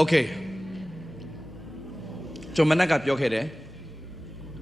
Okay ကျွန်မနက်ကပြောခဲ့တယ်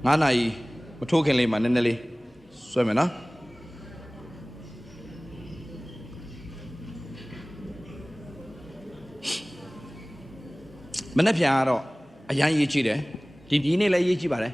9နာရီမထိုးခင်လေးမှာနည်းနည်းလေးဆွဲမယ်နော်မနေ့ပြန်ကတော့အရန်ရေးကြည့်တယ်ဒီဒီနေ့လည်းရေးကြည့်ပါတယ်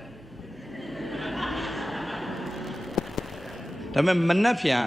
ဒါပေမဲ့မနေ့ပြန်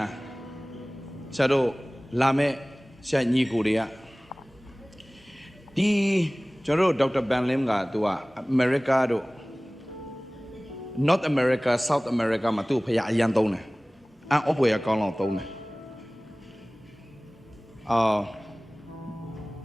ဆရာတို့လာမဲ့ဆရာညီကိုတွေက ဒီကျွန်တော်တို့ဒေါက်တာဘန်လင်ကသူကအမေရိကတို့ North America South America မှာသူ့ဖရအရန်သုံးတယ်အန်အော့ပွဲကောင်းလောက်သုံးတယ်အာ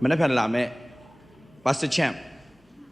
မနေ့ဖက်လာမဲ့ပါစချမ်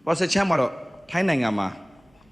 ပါစချမ်မှာတော့ထိုင်းနိုင်ငံမှာ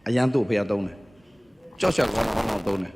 အရန်သူ့ဖရသုံးတယ်ကြောက်ရှောက်ကောင်းလောက်သုံးတယ်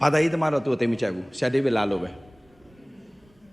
ဘာသာရေးသမားတော့သူ့အသိမကြိုက်ဘူးဆရာဒေးဗစ်လာလို့ပဲ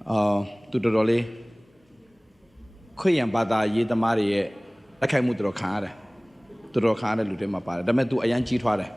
အာသူတော်တော်လေး ခရိယန်ဘာသာရေးသမားတွေရဲ့လက်ခိုက်မှုတော်တော်ခံရတယ်တော်တော်ခံရတဲ့လူတွေမှာပါတယ်ဒါပေမဲ့ तू အရန်ကြီးထွားတယ်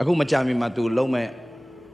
အခုမကြမီမှာ तू လုံးမဲ့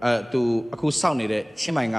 အဲ तू အခုစောင့်နေတဲ့ချင်းမိုင်က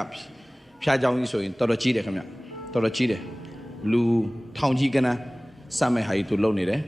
ဖျားเจ้าကြီးဆိုရင်တော်တော်ကြီးတယ်ခင်ဗျတော်တော်ကြီးတယ်လူထောင်ကြီးကနန်းစမဲ့ဟာကြီး तू လုံနေတယ်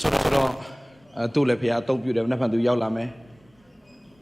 ဆိုတော့ဆိုတော့အဲ तू လည်းဖျားအသုံးပြုတယ်နောက်ဖန် तू ရောက်လာမယ်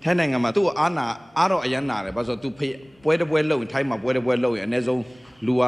ထိုင်းနိုင်ငံမှာသူ့ကိုအားနာအားတော့အရန်နာတယ်ဘာလို့ဆိုတော့ तू ဖေးပွဲတစ်ပွဲလုပ်ရင်ထိုင်းမှာပွဲတစ်ပွဲလုပ်ရင်အနည်းဆုံး လူက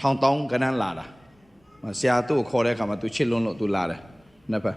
ထောင်တောင်းကနန်းလာတာဆရာသူ့ကိုခေါ်တဲ့အခါမှာသူချစ်လွန်းလို့သူလာတယ်နှစ်ဖက်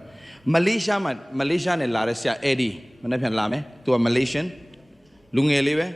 မလေးရှားမှာမလေးရှားနဲ့လာတဲ့ဆရာအဲ့ဒီမနေ့ပြန်လာမယ်သူကမလေးရှင်းလူငယ်လေးပဲ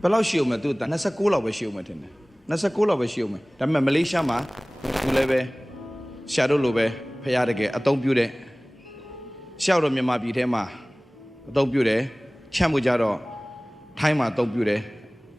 ဘယ်လောက်ရှိအောင်မသူက29လောက်ပဲရှိအောင်မထင်တယ်29လောက်ပဲရှိအောင်ဒါပေမဲ့မလေးရှားမှာသူလည်းပဲဆရာတို့လိုပဲဖရာတကယ်အသုံးပြုတဲ့ရှောက်တော့မြန်မာပြည်ထဲမှာအသုံးပြုတယ်ချမ်းမှုကြတော့ထိုင်းမှာအသုံးပြုတယ်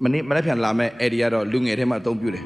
မနေ့မနေ့ပြန်လာမဲ့ area တော့လူငယ်ထဲမှာအသုံးပြုတယ်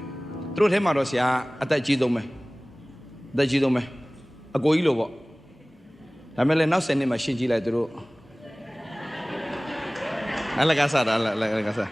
သူတို့ထဲမှာတော့ဆရာအသက်ကြီးဆုံးပဲအသက်ကြီးဆုံးပဲအကိုကြီးလိုပေါ့ဒါမဲ့လည်းနောက်10နှစ်မှရှင်းကြည့်လိုက်သူတို့အလကားစားတာအလကားစား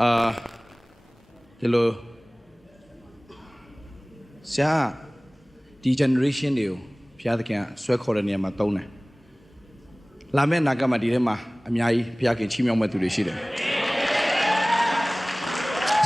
အာဒီလိုဆရာဒီ generation တွေကိုဘုရားသခင်ကဆွဲခေါ်တဲ့နေရာမှာသုံးတယ်။လာမယ့်နာကမှာဒီထဲမှာ အများကြီးဘုရားခင်ချီးမြှောက်မဲ့သူတွေရှိတယ်။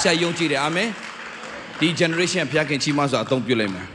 ဆရာယုံကြည်တယ်အာမင်။ဒီ generation ဘုရားခင်ချီးမွမ်းစွာအသုံးပြုလိုက်မယ်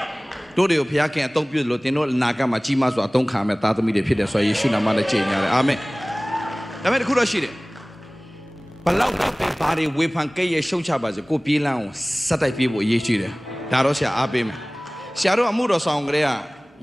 ။တို့တွေကိုဘုရားခင်အသုံးပြုလို့သင်တို့နာကမှာကြီးမားစွာအသုံးခံမဲ့သားသမီးတွေဖြစ်တယ်ဆိုရယေရှုနာမနဲ့ကြေညာတယ်အာမင်။ဒါပေမဲ့တစ်ခုတော့ရှိတယ်။ဘလောက်တော့ပဲဘာတွေဝေဖန်ကြဲ့ရဲ့ရှုံချပါစေကိုပြေးလန်းအောင်စက်တိုက်ပြေးဖို့အရေးကြီးတယ်။ဒါတော့ဆရာအားပေးမယ်။ဆရာတို့အမှုတော်ဆောင်ကလေးက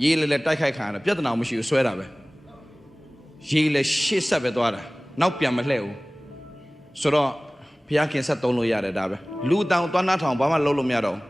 ရေးလေလေတိုက်ခိုက်ခံရတယ်ပြဿနာမရှိဘူးဆွဲတာပဲ ရေးလေရှေ့ဆက်ပဲသွားတာနောက်ပြန်မလှည့်ဘူးဆိုတော့ဘုရားခင်ဆက်သုံးလို့ရတယ်ဒါပဲလူတောင်သွားနာထောင်ဘာမှလုပ်လို့မရတော့ဘူး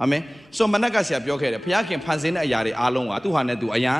အာမင်ဆိုမနက်ကဆရာပြောခဲ့တယ်ဘုရားခင်ဖန်ဆင်းတဲ့အရာတွေအားလုံးကသူ့ဟာနဲ့သူအရန်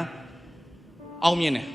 အောင်မြင်တယ်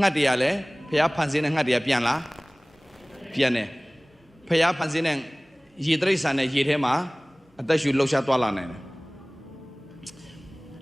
ငှက်တွေကလည်းဘုရားဖန်ဆင်းတဲ့ငှက်တွေကပြန်လာပြန်တယ်ဘုရားဖန်ဆင်းတဲ့ရေတရိษံနဲ့ရေထဲမှာအသက်ရှူလှုပ်ရှားသွားလာနိုင်တယ်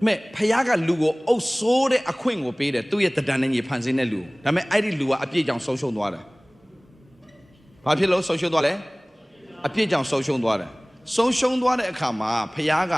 မဲ့ဖခင်ကလူကိုအုပ်ဆိုးတဲ့အခွင့်ကိုပေးတယ်သူ့ရဲ့တဒံနဲ့ညီဖန်ဆင်းတဲ့လူဒါပေမဲ့အဲ့ဒီလူကအပြည့်ကြောင့်ဆုံးရှုံးသွားတယ်။ဘာဖြစ်လို့ဆုံးရှုံးသွားလဲ။အပြည့်ကြောင့်ဆုံးရှုံးသွားတယ်။ဆုံးရှုံးသွားတဲ့အခါမှာဖခင်က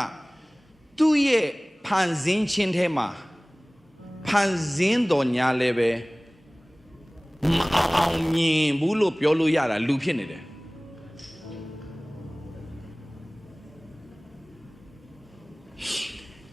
သူ့ရဲ့ဖန်ဆင်းခြင်းထဲမှာဖန်ဆင်းတော်ညာလည်းပဲမအောင်မြင်ဘူးလို့ပြောလို့ရတာလူဖြစ်နေတယ်။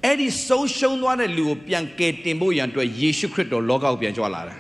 အဲ့ဒီဆုံးရှုံးသွားတဲ့လူကိုပြန်ကယ်တင်ဖို့ရန်အတွက်ယေရှုခရစ်တော်လောကကိုပြန်ကြွလာတာ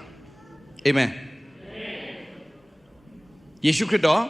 အာမင်ယေရှုခရစ်တော်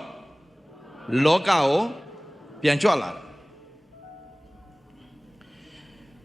လောကကိုပြန်ကြွလာတာ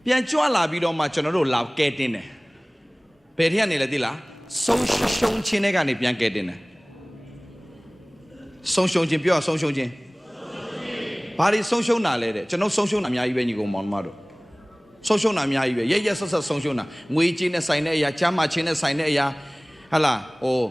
ပြန်ကြွလာပြီးတော့မှကျွန်တော်တို့လာကယ်တင်တယ်ဘယ်ထက်ကနေလဲသိလားဆုံးရှုံးခြင်းတွေကနေပြန်ကယ်တင်တယ်ဆုံးရှုံးခြင်းပြောဆုံးရှုံးခြင်းဘာတွေဆုံးရှုံးတာလဲတဲ့ကျွန်တော်ဆုံးရှုံးတာအများကြီးပဲညီကောင်မောင်မတို့ ဆုံးရှုံးတာအများကြီးပဲရရဆက်ဆက်ဆုံးရှုံးတာငွေကြေးနဲ့ဆိုင်တဲ့အရာချမ်းသာခြင်းနဲ့ဆိုင်တဲ့အရာဟလာဟို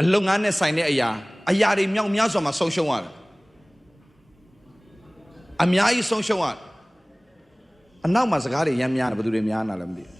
အလုံငန်းနဲ့ဆိုင်တဲ့အရာအရာတွေမြောက်များစွာမှာဆုံးရှုံးရတယ်အများကြီးဆုံးရှုံးရတယ်အနောက်မှာစကားတွေရမ်းများတယ်ဘယ်သူတွေများနာလဲမသိဘူး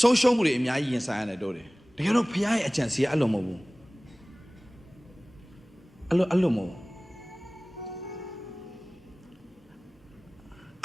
ဆုံးရှုံးမှုတွေအများကြီးရင်ဆိုင်ရတယ်တို့တယ်တကယ်တော့ဖခင်ရဲ့အကြံစီကအဲ့လိုမဟုတ်ဘူးအဲ့လိုအဲ့လိုမဟုတ်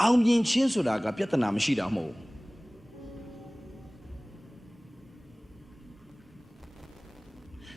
အောင်မြင်ခြင်းဆိုတာက ပြဿနာမရှိတာမဟုတ်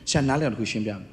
ဆရာနားလည်တစ်ခုရှင်းပြမယ်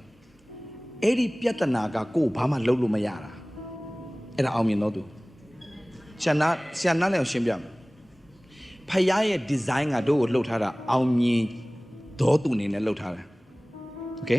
အဲ့ဒီပြဿနာကကိုယ်ဘာမှလုပ်လို့မရတာအဲ့ဒါအောင်မြင်တော့သူဆရာနာဆရာနားလည်အောင်ရှင်းပြမယ် ဖခင်ရဲ့ design ကတို့ကိုလှုပ်ထားတာအောင်မြင်တော့သူအနေနဲ့လှုပ်ထားတယ်โอเค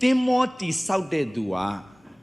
သင်မောတီဆောက်တဲ့သူက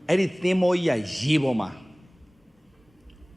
အဲ့ဒီသင်မောကြီးကရေပေါ်မှာ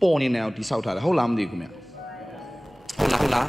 ပေါ်နေနေအောင်တီဆောက်ထားတယ်ဟုတ်လားမသိဘူးခင်ဗျဟုတ်လားဟုတ်လား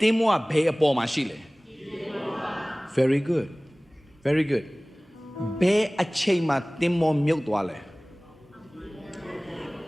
သင်မောကဘယ်အပေါ်မှာရှိလဲ very good very good ဘယ်အချိန်မှာသင်မောမြုပ်သွားလဲ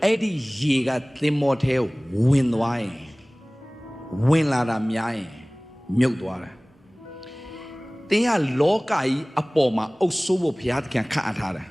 အဲ့ဒီရေကသင်မောထဲကိုဝင်သွားရင်ဝင်လာတာများရင်မြုပ်သွားတယ်သင်ကလောကကြီးအပေါ်မှာအုပ်ဆိုးဖို့ဘုရားသခင်ခန့်အပ်ထားတယ်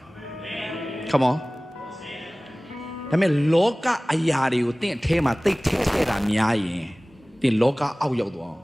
come on ဒါပေမဲ့လောကအရာတွေကိုသင်အထဲမှာတိတ်ထဲထဲတာများရင်သင်လောကအောက်ရောက်သွားအောင်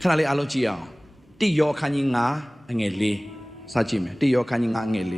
ခဏလေးအားလုံးကြည့်အောင်တိယောခန်းကြီး9အငယ်၄စကြည့်မယ်တိယောခန်းကြီး9အငယ်၄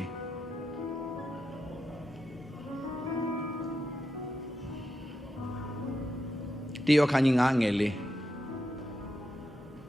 တိယောခန်းကြီး9အငယ်၄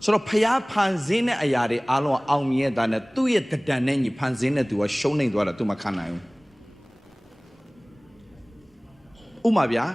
ဆိုတော့ဖျားဖန်ဆင်းတဲ့အရာတွေအားလုံးကအောင်မြင်တာနဲ့သူ့ရဲ့တဒံနဲ့ညီဖန်ဆင်းတဲ့သူကရှုံးနေသွားတာသူမခံနိုင်ဘူးဥမာဗျာ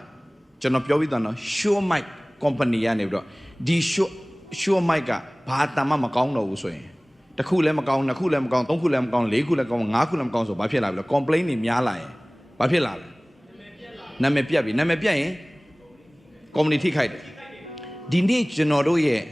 ကျွန်တော်ပြောပြီးတော့နော် Sure Mic company ကနေပြီးတော့ဒီ Sure Sure Mic ကဘာတမ်းမှမကောင်းတော့ဘူးဆိုရင်တစ်ခုလည်းမကောင်းနှစ်ခုလည်းမကောင်းသုံးခုလည်းမကောင်းလေးခုလည်းကောင်းငါးခုလည်းမကောင်းဆိုဘာဖြစ်လာပြီလဲ complain တွေများလာရင်ဘာဖြစ်လာလဲနာမည်ပြတ်ပြီနာမည်ပြတ်ရင် community ထိခိုက်တယ်ဒီနေ့ကျွန်တော်တို့ရဲ့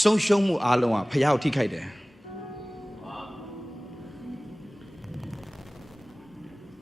ဆုံးရှုံးမှုအားလုံးကဖျားကိုထိခိုက်တယ်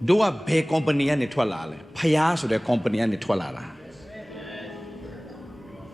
တို့ကဘယ် company ကနေထွက်လာလဲဖျားဆိုတဲ့ company ကနေထွက်လာတာ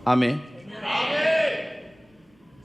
အာမင်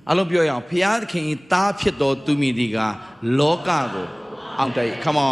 အလုံးပြောရအောင်ဖျားသခင်တားဖြစ်တော်သူမိဒီကလောကကိုအောက်တိုက် come on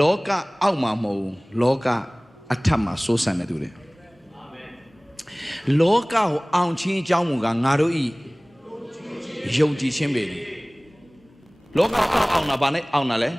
လောကအောက်မှာမဟုတ်ဘူးလောက အထက်မှာစိုးစံနေသူတွေလောကကိုအောင်ချင်းအကြောင်းမူကငါတို့ဤယုံကြည်ခြင်းပဲလေလောကအောက်အောင်တာဘာနဲ့အောင်တာလဲ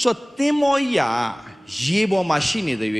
ဆိုတင်မောရာရေပေါ်မှာရှိနေတဲ့၍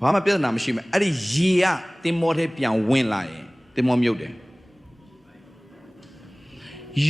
ဘာမှပြဿနာမရှိမဲ့အဲ့ဒီရေကတင်မောထဲပြန်ဝင်လာရင်တင်မောမြုပ်တယ်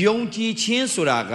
ယုံကြည်ခြင်းဆိုတာက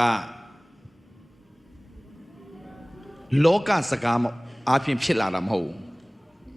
လောကစကားမအားဖြင့်ဖြစ်လာတာမဟုတ်ဘူး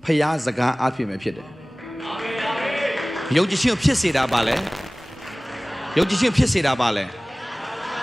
ဖျားစကားအားဖြင့်ပဲဖြစ်တယ်ယုံကြည်ခြင်းကိုဖြစ်စေတာပါလဲယုံကြည်ခြင်းဖြစ်စေတာပါလဲ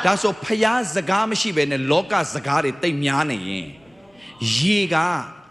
ဒါဆိုဖျားစကားမရှိဘဲနဲ့လောကစကားတွေတိတ်များနေရင်ရေက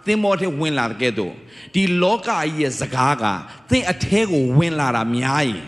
သင်္ဘောထဲဝင်လာတဲ့ကဲ့သို့ဒီလောကကြီးရဲ့စကားကသင်အထဲကိုဝင်လာတာများရင်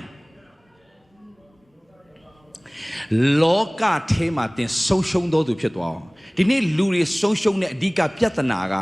လောကထဲမှာသင်ဆုံးရှုံးတော်သူဖြစ်သွားအောင် ဒီနေ့လူတွေဆုံးရှုံးတဲ့အဓိကပြဿနာက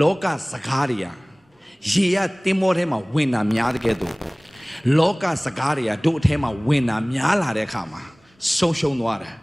လောကစကားတွေကရေရတင်မောထဲမှာဝင်တာများတဲ့ကဲ့သို့လောကစကားတွေကတို့အထဲမှာဝင်တာများလာတဲ့အခါမှာဆုံးရှုံးသွားတယ်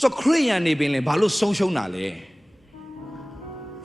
ဆိုတော့ခရိယန်နေပင်လည်းဘာလို့ဆုံးရှုံးတာလဲ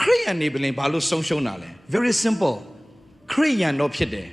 ခရိယန်နေပင်လည်းဘာလို့ဆုံးရှုံးတာလဲ very simple ခရိယန်တော့ဖြစ်တယ်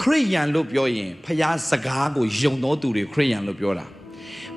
ခရိယန်လို့ပြောရင်ဖျားစကားကိုယုံတော်သူတွေခရိယန်လို့ပြောတာ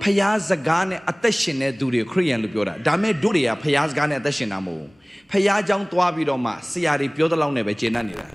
ဖျားစကားနဲ့အသက်ရှင်တဲ့သူတွေခရိယန်လို့ပြောတာဒါမဲ့တို့တွေကဖျားစကားနဲ့အသက်ရှင်တာမဟုတ်ဘူးဖျားเจ้าသွားပြီးတော့မှဆရာတွေပြောတဲ့လောက်နဲ့ပဲကျင့်တတ်နေတာ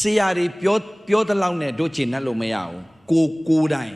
ဆရာတွေပြောပြောတဲ့လောက်နဲ့တို့ကျင့်တတ်လို့မရဘူးကိုကိုယ်တိုင်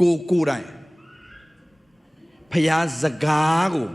ကိုကိုယ်တိုင်ဖျားစကားကို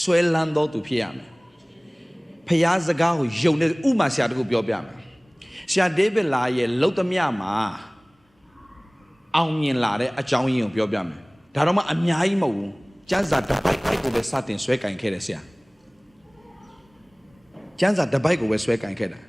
ဆွဲလန်းတော်သူဖြစ်ရမယ်ဖျားစကားကိုယုံတဲ့ဥမာဆရာတခုပြောပြမယ် ဆရာဒေးဗစ်လာရဲ့လုတ်သမျှမှာအောင်မြင်လာတဲ့အကြောင်းရင်းကိုပြောပြမယ်ဒါတော့မှအများကြီးမဟုတ်ဘူးကျန်းစာတစ်ပိုက်ကိုပဲစတင်ဆွဲကင်ခဲ့တယ်ဆရာကျန်းစာတစ်ပိုက်ကိုပဲဆွဲကင်ခဲ့တာ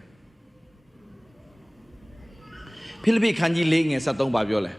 ဖိလိပ္ပိခန်းကြီး၄ငယ်73ပါပြောလဲ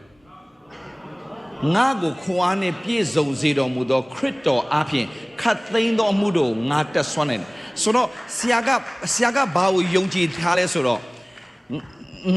ငါကိုခွန်အားနဲ့ပြည့်စုံစေတော်မူသောခရစ်တော်အားဖြင့်ခတ်သိမ်းသောအမှုတို့ငါတက်ဆွမ်းနေတယ်ဆိုတော့ဆရာကဆရာကဘာကိုယုံကြည်ထားလဲဆိုတော့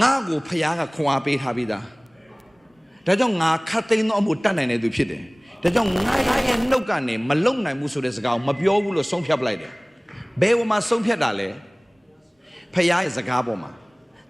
ငါကိုဖခင်ကခွန်အားပေးထားပြီးသားဒါကြောင့်ငါခတ်သိမ်းသောအမှုတတ်နိုင်တဲ့သူဖြစ်တယ်ဒါကြောင့်ငါရဲ့နှုတ်ကနေမလုံနိုင်ဘူးဆိုတဲ့စကားကိုမပြောဘူးလို့ဆုံးဖြတ်ပလိုက်တယ်ဘယ်ဝမှာဆုံးဖြတ်တာလဲဖခင်ရဲ့စကားပေါ်မှာ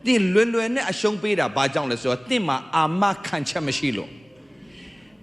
တင်လွယ်လွယ်နဲ့အရှုံးပေးတာဘာကြောင့်လဲဆိုတော့တင့်မှာအာမခံချက်မရှိလို့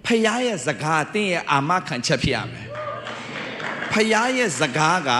ဖခင်ရဲ့စကားတင်ရဲ့အာမခံချက်ဖြစ်ရမယ်ဖခင်ရဲ့စကားက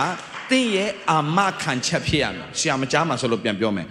တင့်ရဲ့အာမခံချက်ဖြစ်ရမယ်ဆရာမကြားမှာဆိုလို့ပြန်ပြောမယ်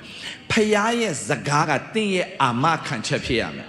ဖခင်ရဲ့စကားကတင့်ရဲ့အာမခံချက်ဖြစ်ရမယ်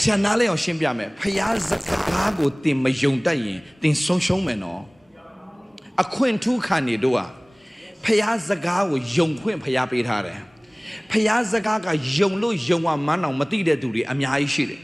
ဆရာနားလဲအောင်ရှင်းပြမယ်ဖျားစကားကိုတင်မယုံတတ်ရင်တင်ဆုံးရှုံးမယ်နော်အခွင့်ထူးခံနေတော့อ่ะဖျားစကားကိုယုံခွင့်ဖျားပေးထားတယ်ဖျားစကားကယုံလို့ယုံအောင်မန်းအောင်မသိတဲ့သူတွေအများကြီးရှိတယ်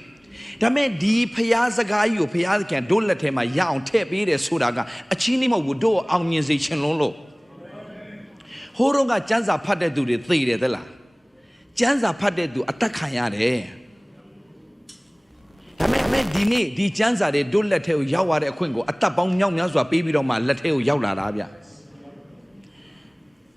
ဒါပေမဲ့ဒီဖျားစကားကြီးကိုဖျားကံတို့လက်ထဲမှာရအောင်ထည့်ပေးတယ်ဆိုတာကအချင်းနေမဟုတ်ဘူးတို့အောင်မြင်စေချင်လုံးလို့ဟိုးတော့ကစံစာဖတ်တဲ့သူတွေသိတယ်သလား စံစာဖတ်တဲ့သူအသက်ခံရတယ် ဒါပေမဲ့ဒီနေ့ဒီကျမ်းစာတွေတို့လက်ထဲကိုရောက်လာတဲ့အခွင့်ကိုအသက်ပေါင်းမြောက်များစွာပေးပြီးတော့မှလက်ထဲကိုရောက်လာတာဗျ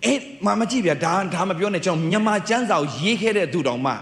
အဲမမကြည့်ဗျဒါဒါမပြောနဲ့ကျွန်တော်မြန်မာကျမ်းစာကိုရေးခဲ့တဲ့သူတော်မှ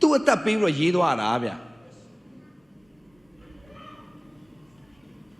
သူ့အသက်ပေးပြီးတော့ရေးသွားတာဗျ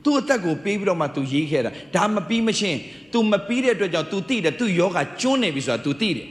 သူ့အသက်ကိုပေးပြီးတော့မှ तू ရေးခဲ့တာဒါမပြီးမချင်း तू မပြီးတဲ့အတွက်ကြောင့် तू သိတယ်သူ့ယောဂကျွန်းနေပြီဆိုတာ तू သိတယ်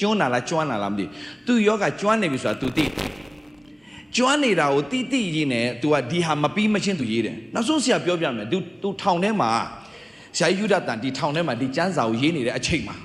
ကျွန်းလာလားကျွမ်းလာလားမသိဘူးသူ့ယောဂကျွမ်းနေပြီဆိုတာ तू သိတယ် ကျွမ်းနေတာကိုတိတိကြီးနဲ့ तू ကဒီဟာမပြီးမချင်း तू ရေးတယ်နောက်ဆုံးဆရာပြောပြမယ် तू तू ထောင်ထဲမှာဆရာယူဒတန်ဒီထောင်ထဲမှာဒီကျမ်းစာကိုရေးနေတဲ့အချိန်မှာ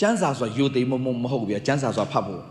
ကျမ်းစာဆိုတာယူသေးမမမဟုတ်ဘူးဗျာကျမ်းစာဆိုတာဖတ်ဖို့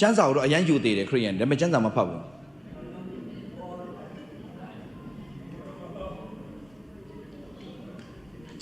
ကျမ်းစာကိုတော့အရန်ယူသေးတယ်ခရိယန်ဒါပေမဲ့ကျမ်းစာမဖတ်ဘူး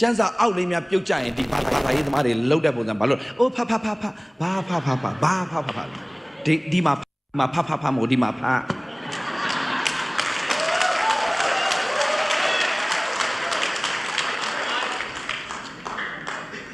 ကျန်းစာအောက်လေးများပြုတ်ကြရင်ဒီဘာသာရေးသမားတွေလှုပ်တဲ့ပုံစံဘာလို့အိုးဖဖဖဖဘာဖဖဖဘာဖဖဖဒီဒီမှာမှာဖဖဖမို့ဒီမှာဖ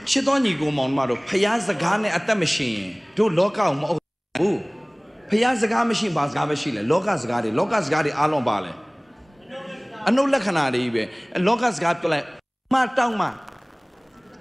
ချစ်တော်ညီကိုမောင်မတို့ဖျားစကားနဲ့အသက်မရှိရင်တို့လောကကိုမအုပ်ဘူးဖျားစကားမရှိဘာစကားပဲရှိလဲလောကစကားတွေလောကစကားတွေအားလုံးပါလဲအနုလက္ခဏာတွေကြီးပဲလောကစကားပြောလိုက် မတောင်းမ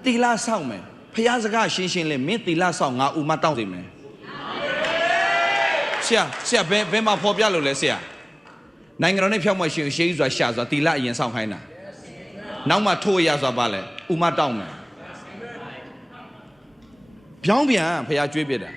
တီလာဆောင်မယ်ဖះစကားရှင်းရှင်းလေးမင်းတီလာဆောင်ငါဥမတောင်းစီမယ်ဆရာဆရာဘယ်ဘယ်မှာဖော်ပြလို့လဲဆရာနိုင်ငံတော်နဲ့ဖြောက်မှရှင်ရှေးကြီးစွာရှာစွာတီလာအရင်ဆောင်ခိုင်းတာနောက်မှထိုးရစွာပါလဲဥမတောင်းမယ်ပြောင်းပြန်ဖះကျွေးပြတာ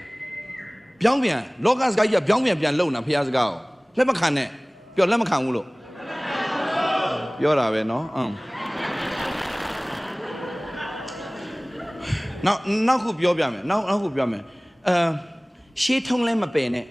ပြောင်းပြန်လောကစကားကြီးကပြောင်းပြန်ပြန်လုံတာဖះစကားကိုလက်မခံနဲ့ပြောလက်မခံဘူးလို့ပြောတာပဲเนาะအင်း နောက်နောက်ခုပြောပြမယ်နောက်နောက်ခုပြောမယ်အဲရှေးထုံးလဲမပယ်နဲ့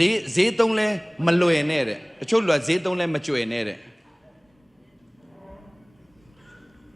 လေးဈေးသုံးလဲမလွယ်နဲ့တဲ့တချို့လူကဈေးသုံးလဲမကြွယ်နဲ့တဲ့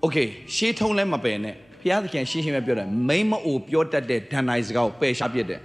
โอเคရှေးထုံးလဲမပယ်နဲ့ဘုရားသခင်ရှင်းရှင်းပဲပြောတယ်မိမ့်မအိုပြောတတ်တဲ့ဒဏ္ဍိုင်စကားကိုပယ်ရှားပြစ်တယ်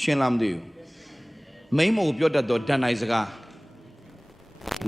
ရှင်းလားမသိဘူးမိမ့်မအိုပြောတတ်သောဒဏ္ဍိုင်စကား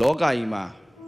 လောကကြီးမှာ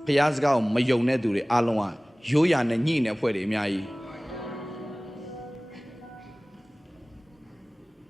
ဘုရားစကားကိုမယုံတဲ့သူတွေအလုံးက ရိုးရာနဲ့ညှိနေဖွဲ့တွေအများကြီး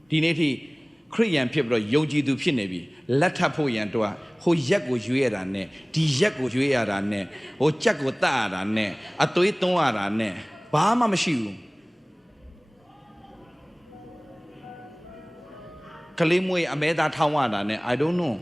ဒီနေ့ထိခရိယန်ဖြစ်ပြီးတော့ယုံကြည်သူဖြစ်နေပြီလက်ထပ်ဖို့ရန်တော့ဟိုရက်ကိုရွေးရတာနဲ့ဒီရက်ကိုရွေးရတာနဲ့ဟိုကြက်ကိုတတ်ရတာနဲ့အသွေးသွန်းရတာနဲ့ဘာမှမရှိဘူးကလေးမွေးအမဲသားထောင်းရတာနဲ့ I don't know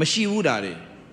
မရှိဘူးဒါတွေ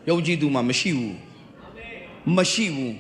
ယုံကြည်သူမှမရှိဘူး မရှိဘူး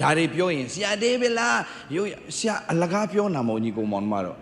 ဒါတွေပြောရင်ဆရာတေးပဲလားရိုးဆရာအလကားပြောနာမုံကြီးကောင်မောင်မတော့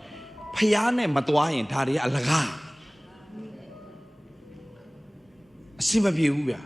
ဖះနဲ့မသွားရင်ဒါတွေကအလကားအစင်မပြေဘူးဗျာ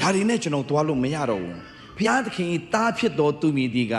ဒါတွေနဲ့ကျွန်တော်သွားလို့မရတော့ဘူးဖះသခင်တားဖြစ်တော်သူမိဒီက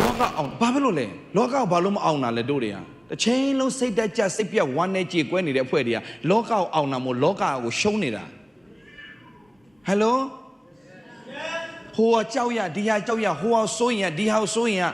လောကအောင်ဘာဖြစ်လို့လဲလောကကိုဘာလို့မအောင်တာလဲတို့တွေက တစ်ချိန်လုံးစိတ်တက်ကြစိတ်ပြတ်ဝမ်းနဲ့ကြေကွဲနေတဲ့အဖွဲ့တွေကလောကကိုအောင်တာမို့လောကကိုရှုံးနေတာဟယ်လိုဟိုကကြောက်ရဒီဟာကြောက်ရဟိုကစိုးရင်ဒီဟာစိုးရင်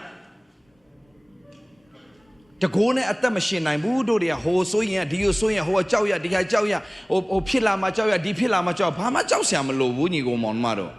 တကိုးနဲ့အသက်မရှင်နိုင်ဘူးတို့တွေကဟိုစိုးရင်ဒီကိုစိုးရင်ဟိုကကြောက်ရဒီဟာကြောက်ရဟိုဟိုဖြစ်လာမှကြောက်ရဒီဖြစ်လာမှကြောက်ဘာမှကြောက်စရာမလိုဘူးညီကောင်မောင်မတို့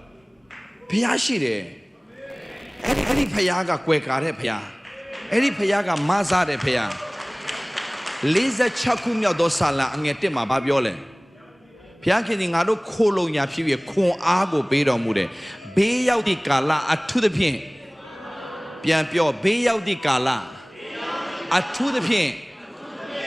ဖះရှိတယ်အဲ့ဒီအဲ့ဒီဖះကကွယ်ကာတဲ့ဖះအဲ့ဒီဖះကမဆတဲ့ဖះ 46ခုမြောက်သောဆာလံအငယ်1မှာဗာပြောလဲဘုရားခင်ဒီငါတို့ခိုလုံညာဖြစ်ပြီးခွန်အားကိုပေးတော်မူတယ်ဘေးရောက်သည့်ကာလအထူးသဖြင့်ပြန်ပြောဘေးရောက်သည့်ကာလအထူးသဖြင့်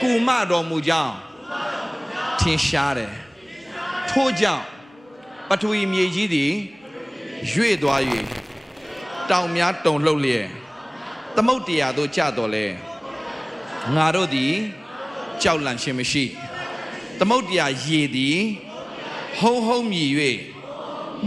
ကုမတော်မူကြောင်းထင်ရှားတယ်ထို့ကြောင့်ပထဝီမြေကြီးသည်ရွေ့သွား၍တောင်များတုန်လှုပ်လျက်သမုတ်တရားသို့ကျတော်လဲငါတို့သည် ကြောက်လန့်ခြင်းမရှိသမုတ်တရားရေသည်ဟုံးဟုံးမြည်၍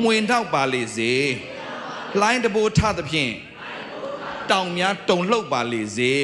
မှွင်ထောက်ပါလေစေလိုင်းတဘိုးထသဖြင့်တောင်များတုန်လှုပ်ပါလေစေ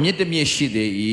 မြစ်တမြစ်ရှိသေး၏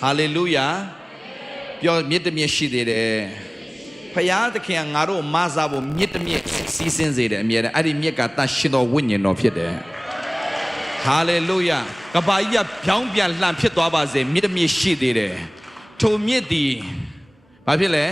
ဟာလေလုယာပြောမြစ်တမြစ်ရှိသေးတယ်ဖယားသခင်ကငါတို့မဆာဖို့မြစ်တမြစ်စီးစင်းစေတယ်အမြဲတမ်းအဲ့ဒီမြစ်ကတန်ရှင်တော်ဝိညာဉ်တော်ဖြစ်တယ်ဟာလေလုယာ ကဘာကြီးကပြောင်းပြန်လှန်ဖြစ်သွားပါစေမြစ်တမြစ်ရှိသေးတယ်ထိုမြစ်သည်ဘာဖြစ်လဲ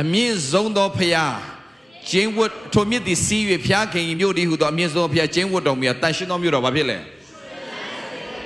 အမြင့်ဆုံးသောဖယားကျင်းဝတ်ထိုမြစ်သည်စီး၍ဖျားခင်ကြီးမြို့ဒီဟုသောအမြင့်ဆုံးသောဖယားကျင်းဝတ်တော်မူရာတန်ရှင်တော်မြို့တော်ဘာဖြစ်လဲ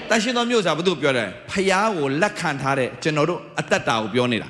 တန်ရှင်တော်မြို့ဆိုတာဘာလို့ပြောတယ်ဖယားကိုလက်ခံထားတဲ့ကျွန်တော်တို့အသက်တာကိုပြောနေတာ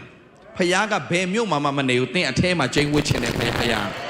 ဖယားကဘယ်မြို့မှာမှမနေဘူးတင်းအထဲမှာကျင်းဝတ်ခြင်းတယ်ဖယား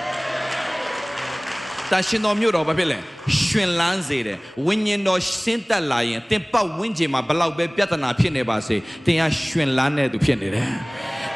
တန်ရှင်တော်မြို့တော်ဘာဖြစ်လဲရှင်လန်းစေတယ်ဝိညာဉ်တော်ဆင်းသက်လာရင်တင်းပတ်ဝန်းကျင်မှာဘလောက်ပဲပြဿနာဖြစ်နေပါစေတင်းကရှင်လန်းတဲ့သူဖြစ်နေတယ်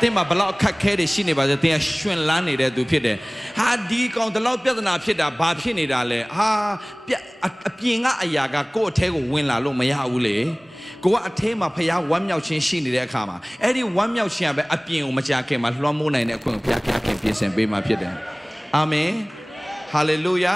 တင်းမှာဘလောက်အခက်ခဲတွေရှိနေပါစေတင်းကရှင်လန်းနေတဲ့သူဖြစ်တယ်ဟာဒီကောင်ဒီလောက်ပြဿနာဖြစ်တာဘာဖြစ်နေတာလဲဟာပြအအပြင်ကအရာကကိုယ့်အထဲကိုဝင်လာလို့မရဘူးလေကိုကအထဲမှာဖျားဝမ်းမြောက်ခြင်းရှိနေတဲ့အခါမှာအဲ့ဒီဝမ်းမြောက်ခြင်းကပဲအပြင်ကိုမကြခင်မှာလွှမ်းမိုးနိုင်တဲ့အခွင့်ကိုဘုရားဖျားခင်ပြင်ဆင်ပေးမှာဖြစ်တယ်အာမင် ဟာလေလုယာ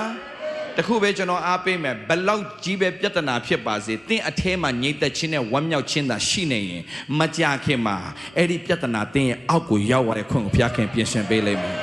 တခုပဲကျွန်တော်အားပေးမယ်ဘလောက်ကြီးပဲပြဿနာဖြစ်ပါစေသင်အထဲမှာငြိမ့်သက်ခြင်းနဲ့ဝမ်းမြောက်ခြင်းသာရှိနေရင်မကြခင်မှာအဲ့ဒီပြဿနာသင်ရဲ့အောက်ကိုရောက်သွားတဲ့ခွင့်ကိုဘုရားခင်ပြင်ဆင်ပေးလိမ့်မယ်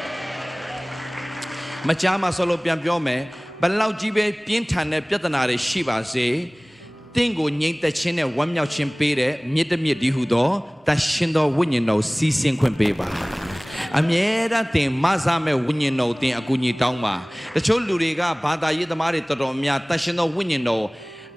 မကြားမှာဆိုလို့ပြန်ပြောမယ်ဘလောက်ကြီးပဲပြင်းထန်တဲ့ပြဿနာတွေရှိပါစေသင်ကိုငြိမ့်သက်ခြင်းနဲ့ဝမ်းမြောက်ခြင်းပေးတဲ့မြစ်တမြစ်ဒီဟုသောတန်ရှင်သောဝိညာဉ်တော်စီးဆင်းခွင့်ပေးပါ အမြဲတမ်းတင်မဆမဲ့ဝိညာဉ်တော်တင်အကူအညီတောင်းပါတချို့လူတွေကဘာသာရေးသမားတွေတော်တော်များတန်ရှင်သောဝိညာဉ်တော်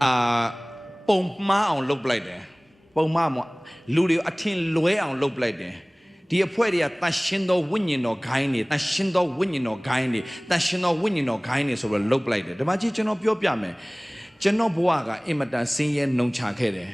အာပုံမှားအောင်လုပ်ပလိုက်တယ်ပုံမှားမလူတွေအထင်လွဲအောင်လုပ်ပလိုက်တယ်ဒီအဖွဲ့တွေကတန်ရှင်သောဝိညာဉ်တော်ဂိုင်းနေတန်ရှင်သောဝိညာဉ်တော်ဂိုင်းနေတန်ရှင်သောဝိညာဉ်တော်ဂိုင်းနေဆိုတော့လုပ်ပလိုက်တယ်ဒီမှာကြီးကျွန်တော်ပြောပြမယ်ကျွန်တော်ဘဝကအင်မတန်ဆင်းရဲနှုံချခဲ့တယ်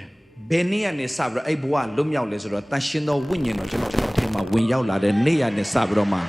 ဘယ်နေ့ကနေစပြီးတော့အဲ့ဘဝလွတ်မြောက်လဲဆိုတော့တန်ရှင်သောဝိညာဉ်တော်ကျွန်တော်ကျွန်တော်အထင်မှာဝင်ရောက်လာတဲ့နေ့ရက်နဲ့စပြီးတော့မှ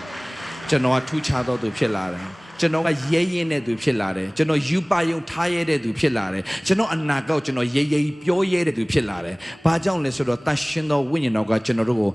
ကျွန်တော်ကထူးခြားသောသူဖြစ်လာတယ်ကျွန်တော်ကရဲရင်တဲ့သူဖြစ်လာတယ်ကျွန်တော်ယူပါယုံထားရတဲ့သူဖြစ်လာတယ်ကျွန်တော်အနာကောက်ကျွန်တော်ရဲရဲပြောရဲတဲ့သူဖြစ်လာတယ်ဘာကြောင့်လဲဆိုတော့တန်ရှင်သောဝိညာဉ်တော်ကကျွန်တော်တို့ကို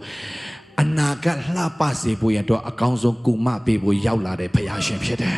အနာဂတ်လှပစေဖို့ရတော့အကောင်းဆုံးကုမပေးဖို့ရောက်လာတဲ့ဘုရားရှင်ဖြစ်တယ်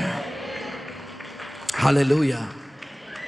ဟာလေလုယာ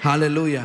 ဟာလေလုယာ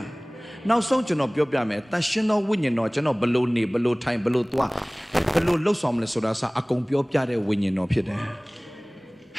နောက်ဆုံးကျွန်တော်ပြောပြမယ်တန်ရှင်သောဝိညာဉ်တော်ကျွန်တော်ဘလို့နေဘလို့ထိုင်ဘလို့သွားဘလို့လှုပ်ဆောင်မလဲဆိုတာစအကုန်ပြောပြတဲ့ဝိညာဉ်တော်ဖြစ်တယ်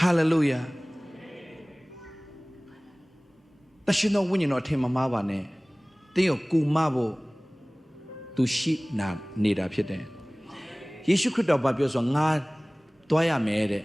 ဟာလေလုယာတန်ရှင်သောဝိညာဉ်တော်အထင်မမှားပါနဲ့တင်းကိုကူမဖို့သူရှိနာနေတာဖြစ်တယ်ယေရှုခရစ်တော်ဘာပြောဆိုငါတွားရမယ်တဲ့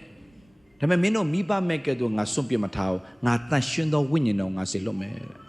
ဒါပေမဲ့မင်းတို့မိဘမဲ့ကဲ့သို့ငါစွန့်ပြစ်မထားဘူးငါတန်ရှင်သောဝိညာဉ်တော်ငါစေလွတ်မယ်တဲ့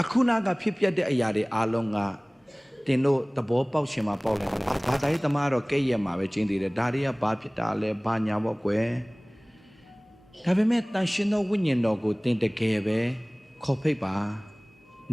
အခုနာကဖြစ်ပျက်တဲ့အရာတွေအားလုံးကတင်တို့သဘောပေါက်ရှင်မှာပေါက်လာတယ်ဘာသာရေးသမားတော့ကဲ့ရဲ့မှာပဲကျင်းသေးတယ်ဒါတွေကဘာဖြစ်တာလဲဘာညာပေါ့ကွယ်ဒါပေမဲ့တန်ရှင်သောဝိညာဉ်တော်ကိုတင်တကယ်ပဲခေါ်ဖိတ်ပါ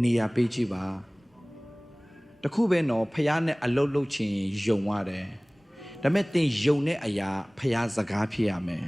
နေရာပေးကြည့်ပါတခုပဲနော်ဖះနဲ့အလုတ်လုတ်ချင်းယုံရတယ်ဒါပေမဲ့တင်ယုံတဲ့အရာဖះစကားဖြစ်ရမယ်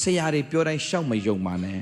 ဆရာတွေပြောတိုင်းရှောက်မယုံပါနဲ့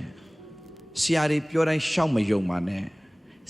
ဆရာတွေပြောတိုင်းရှောက်မယုံပါနဲ့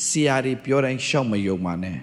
ဆရာတွေပြောတိုင်းရှောက်မယုံပါနဲ့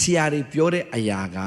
ဆရာတွေပြောတဲ့အရာက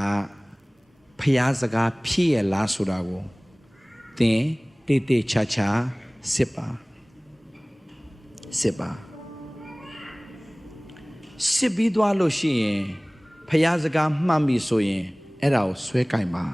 ဖះစကားဖြစ်ရလားဆိုတာကိုတင်တေးတေးချာချာစစ်ပါစစ်ပါစစ်ပြီးသွားလို့ရှိရင်ဖះစကားမှတ်ပြီဆိုရင်အဲ့ဒါကိုဆွဲကင်ပါ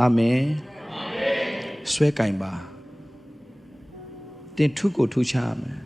အာမင်ဆွဲကင်ပါ တင်ထုကိုထုချရမယ်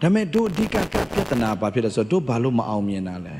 ဒါပေမဲ့တို့အဓိကကပြဿနာဘာဖြစ်လဲဆိုတော့တို့ဘာလို့မအောင်မြင်တာလဲ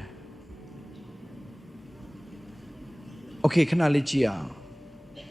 โอเคခဏလေးကြည့်အောင်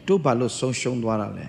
တို့ဘာလို့ဆုံးရှုံးသွားတာလဲ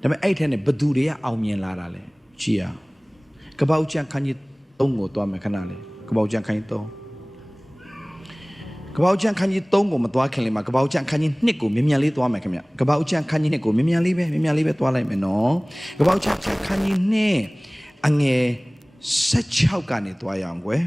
ဒါပေမဲ့အဲ့ထက်နဲ့ဘသူတွေကအောင်မြင်လာတာလဲကြည့်အောင်ကပောက်ချန်ခန်းကြီး3ကိုသွားမယ်ခဏလေးကပောက်ချန်ခန်းကြီး3 ကပောက်ချန်ခန်းကြီး3ကိုမသွားခင်လေးမှာကပောက်ချန်ခန်းကြီး2ကိုမြ мян လေးသွားမယ်ခင်ဗျကပောက်ချန်ခန်းကြီး2ကိုမြ мян လေးပဲမြ мян လေးပဲသွားလိုက်မယ်နော်ကပောက်ချန်ခန်းကြီး2အငယ်16ကနေသွားရအောင်ကွယ်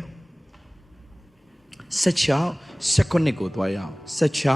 16 second ကိုသွားရအောင်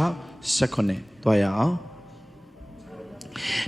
16 second သွားရအောင်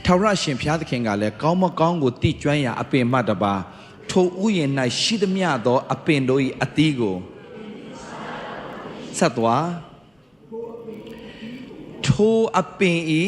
ထာဝရရှင်ဘုရားသခင်ကလည်းကောင်းမကောင်းကိုတိကျွမ်းရာအပင်မှတပါထိုဥယျာဉ်၌ရှိသမျှသော အပင်တို့၏အသီးကို ဆက်သွားထိုအပင်ဤ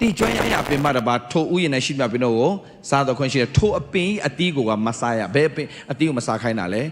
တိကျွမ်းရအပင်မှတပါထိုဥယျာဉ်၌ရှိသမျှအပင်တို့ကိုစားတော်ခွင့်ရှိတယ်ထိုအပင်ဤအသီးကိုကမစားရဘယ်အပင်အသီးကိုမစားခိုင်းတာလဲ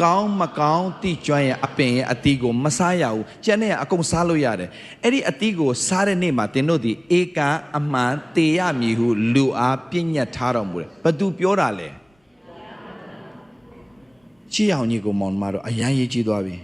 ကောင်းမကောင်းတိကျွမ်းရအပင်ရဲ့အသီးကိုမစားရဘူးကျန်တဲ့အကုန်စားလို့ရတယ်အဲ့ဒီအသီးကိုစားတဲ့နေ့မှာသင်တို့ဒီဧကအမှန်တေရမည်ဟုလူအားပြည့်ညတ်ထားတော်မူတယ်ဘသူပြောတာလဲ ကြည်အောင်ကြီးကိုမောင်မတော်အရန်ရေးကြည့်သွားပြီ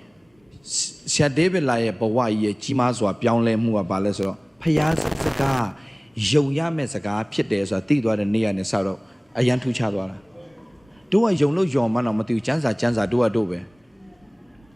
ဆရာဒေးဗစ်လာရဲ့ဘဝကြီးရဲ့ကြီးမားစွာပြောင်းလဲမှုကဘာလဲဆိုတော့ဖျားစကားယုံရမယ့်စကားဖြစ်တယ်ဆိုတာသိသွားတဲ့နေ့ရက်နဲ့စတော့အရန်ထူးခြားသွားတာတို့ကယုံလို့ယုံမှတော့မသိဘူးစန်းစာစန်းစာတို့ကတို့ပဲ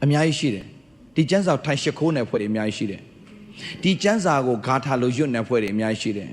အများကြီးရှိတယ်ဒီစန်းစာထိုင်ရှိခိုးနယ်ဖွဲ့တွေအများကြီးရှိတယ်ဒီစန်းစာကိုဂါထာလို့ရွတ်နယ်ဖွဲ့တွေအများကြီးရှိတယ်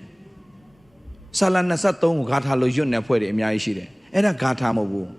ဆာလ23ကိုဂါထာလို့ရွတ်နယ်ဖွဲ့တွေအများကြီးရှိတယ်အဲ့ဒါဂါထာမဟုတ်ဘူး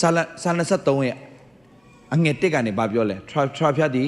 ဆာလဆာ23ရဲ့အငယ်တက်ကနေဘာပြောလဲထရာထရာဖြတ်ဒီ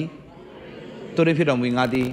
သူတွေဖြစ်တော်မူငါသည်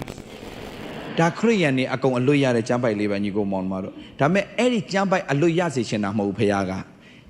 ဒါခရိယန်နေအကုန်အလွတ်ရတဲ့ကျမ်းပိုက်လေးပဲညီကိုမောင်မတို့ဒါပေမဲ့အဲ့ဒီကျမ်းပိုက်အလွတ်ရစေချင်တာမဟုတ်ဘူးဖခင်က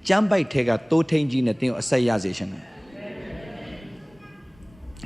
ကျမ်းပိုက်ထဲကတိုးထိန်ကြီးနဲ့တင်းကိုအဆက်ရစေချင်တယ်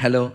ဟယ်လို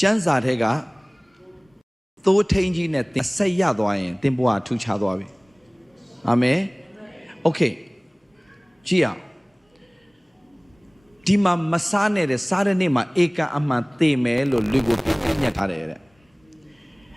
ကျမ်းစာထဲကတိုးထိန်ကြီးနဲ့တင်းအဆက်ရသွားရင်တင်းဘဝထူးခြားသွားပြီအာမင်โอเคကြည့်အောင် ဒီမှာမစားနဲ့တဲ့စားတဲ့နေ့မှာဧကအမှန်သိမယ်လို့လူကိုပြည့်ပြည့်ညက်ထားတယ်တဲ့ဒါ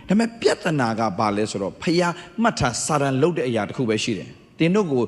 ပေမဲ့ပြဿနာကဘာလဲဆိုတော့ဖျားမှတ်ထားစာတန်လုတ်တဲ့အရာတစ်ခုပဲရှိတယ်တင်တို့ကို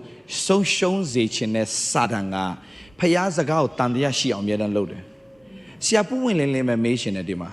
ဆုံးရှုံးစေခြင်းနဲ့စာတန်ကဖျားစကားကိုတန်တရားရှိအောင်အမြဲတမ်းလုပ်တယ်ဆရာပူဝင်လင်းလင်းပဲမေးရှင်တယ်ဒီမှာ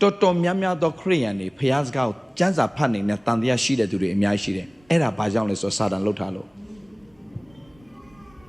တော်တော်များများသောခရိယန်တွေဖျားစကားကိုစံစာဖတ်နေတဲ့တန်တရားရှိတဲ့သူတွေအများကြီးရှိတယ်အဲ့ဒါဘာကြောင့်လဲဆိုတော့စာတန်လုတ်ထားလို့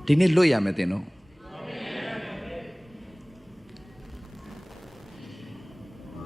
ဒီနေ့လွတ်ရမယ်တင်တို့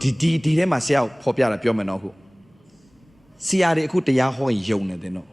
ဒီဒီဒီထဲမှာဆရာကိုဖော်ပြတာပြောမယ်နော်ခုဆရာတွေအခုတရားဟောရင်ယုံနေတယ်နော်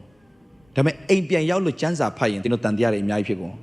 ဒါပေမဲ့အိမ်ပြန်ရောက်လို့စန်းစာဖတ်ရင်တင်းတို့တန်တရားတွေအများကြီးဖြစ်ကုန်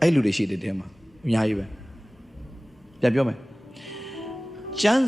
အဲ့လူတွေရှိတဲ့ထဲမှာအများကြီးပဲပြန်ပြောမယ်စန်း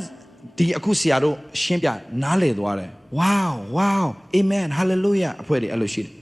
ဒီအခုဆရာတို့ရှင်းပြနားလေသွားတယ်ဝေါဝေါအာမင်ဟာလေလုယာအဖွဲ့တွေအဲ့လိုရှိတယ်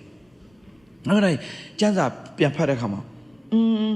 နောက်တိုင်းစန်းစာပြန်ဖတ်တဲ့အခါမှာอืม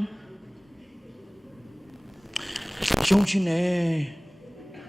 ရှုံးချင်းနေ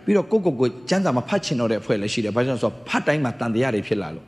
ပြီးတော့ကိုကိုကိုစန်းစာမှာဖတ်ချင်တော့တဲ့အဖွဲ့လည်းရှိတယ်ဘာကြောင့်လဲဆိုတော့ဖတ်တိုင်းမှာတန်တရားတွေဖြစ်လာလို့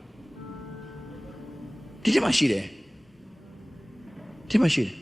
ဒီထဲမှာရှိတယ်ဒီမှာရှိတယ်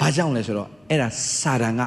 ဘာကြောင့်လဲဆိုတော့အဲ့ဒါစာတန်က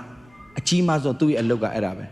အကြီးမားဆုံးသူ့ရဲ့အလုပ်ကအဲ့ဒါပဲ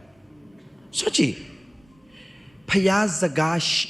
ဆိုကြည့်ဖျားစကားရှိ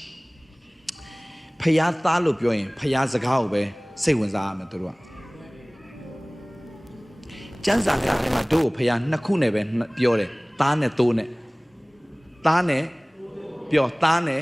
ဖျားသားလို့ပြောရင်ဖျားစကားကိုပဲစိတ်ဝင်စားရမယ်သူတို့ကကျမ်းစာထဲမှာတို့ကိုဖျားနှစ်ခုနဲ့ပဲပြောတယ် သားနဲ့တိုးနဲ့သားနဲ့ပြောသားနဲ့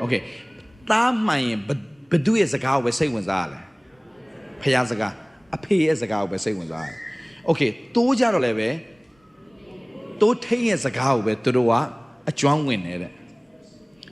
โอเคသားမှန်ရင်ဘဘသူရဲ့စကားကိုပဲစိတ်ဝင်စားရလဲဖះစကားအဖေရဲ့စကားကိုပဲစိတ်ဝင်စားရတယ်โอเคတိုးကြတော့လည်းပဲတိုးထိန်ရဲ့စကားကိုပဲသူတို့ကအကျွမ်းဝင်နေတဲ့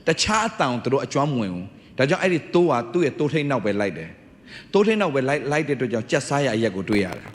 တခြားအတောင်သူတို့အကျွမ်းမဝင်ဘူးဒါကြောင့်အဲ့ဒီတိုးကသူ့ရဲ့တိုးထိန်နောက်ပဲလိုက်တယ်တိုးထိန်နောက်ပဲလိုက်လိုက်တဲ့အတွက်ကြောင့်ကြက်စားရအရက်ကိုတွေးရတယ်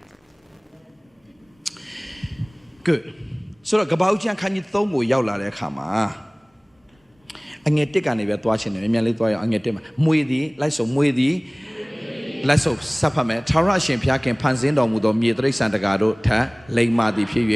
good ဆိုတော့ကပောက်ချန်ခန်းကြီး3ကိုရောက်လာတဲ့အခါမှာအငယ်တစ်ကနေပဲသွားချင်တယ်မြန်မြန်လေးသွားရအောင်အငယ်တစ်မှာမွေသည်လိုက်ဆိုမွေသည်လက်ဆုပ်ဆက်ဖတ်မယ်ထာဝရရှင်ဘုရားခင်ဖန်ဆင်းတော်မူသောမြေတိရစ္ဆာန်တကာတို့ထက်လိမ္မာသည်ဖြစ်၍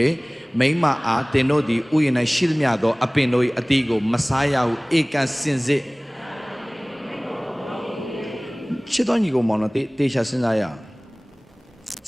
မိမအားတင်တို့သည်ဥယျာဉ်၌ရှိသမျှသောအပင်တို့၏အသီးကိုမစားရဟုဧကန်စင်စစ်ချစ်တော်ညီကိုမောင်တော့တေတေချာစဉ်းစားရအောင်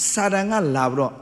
စာတန်ကလာပြီးတော့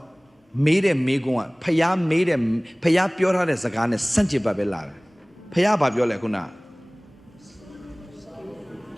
မေးတဲ့မေးခွန်းကဖျားမေးတဲ့ဖျားပြောထားတဲ့စကားနဲ့စန့်ကျင်ဘက်ပဲလာတယ်ဖျားဘာပြောလဲခုန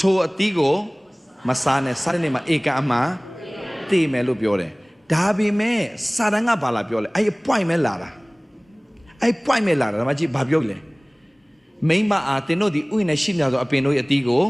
ထိုအတီးကိုမစားနဲ့စားတဲ့နေ့မှာဧကအမှန်သိမယ်လို့ပြောတယ်ဒါပေမဲ့စာတန်ကဘာလာပြောလဲအဲ့ point ပဲလာတာအဲ့ point ပဲလာတာဒါမှကြည့်ဘာပြောလဲမိမအားတင်တို့ဒီဥယျာဉ်နဲ့ရှိနေသောအပင်တို့ရဲ့အတီးကို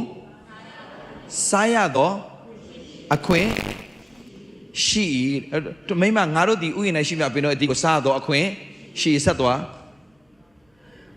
စားရတော့အခွင့် ရှိအဲ့မိမငါတို့ဒီဥယျာဉ်၌ရှိမြပင်တို့အတီးကိုစားတော့အခွင့်ရှိဆက်သွား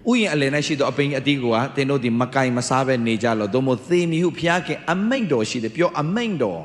ဥယျာဉ်အလယ်၌ရှိသောအပင်အတီးကိုကသင်တို့ဒီမကင်မစားပဲနေကြလို့သို့မဟုတ်သေမီဟုဖျားခင်အမိန့်တော်ရှိတယ်ပြောအမိန့်တော်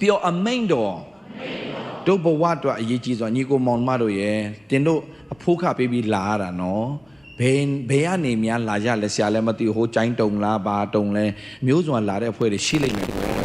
ပြောအမိန့်တော်တို့ဘဝအတွက်အရေးကြီးစွာညီကိုမောင်မတို့ရဲ့တင်တို့အဖိုးခပေးပြီးလာရတာနော်ဘယ်ဘယ်ကနေများလာကြလဲဆရာလည်းမသိဘူးဟိုကျိုင်းတုံလားဘာတုံလဲမျိုးစုံလာတဲ့အဖွဲ့တွေရှိလိမ့်မယ်ကွယ်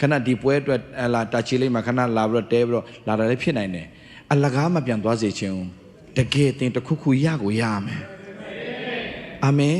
ခဏဒီပွဲအတွက်အလာတာချီလိမ့်မှာခဏလာပြီးတော့တဲပြီးတော့လာတာလည်းဖြစ်နိုင်တယ်အလကားမပြန်သွားစေချင်ဘူးတကယ်တင်တစ်ခုခုရကိုရမယ်အာမင်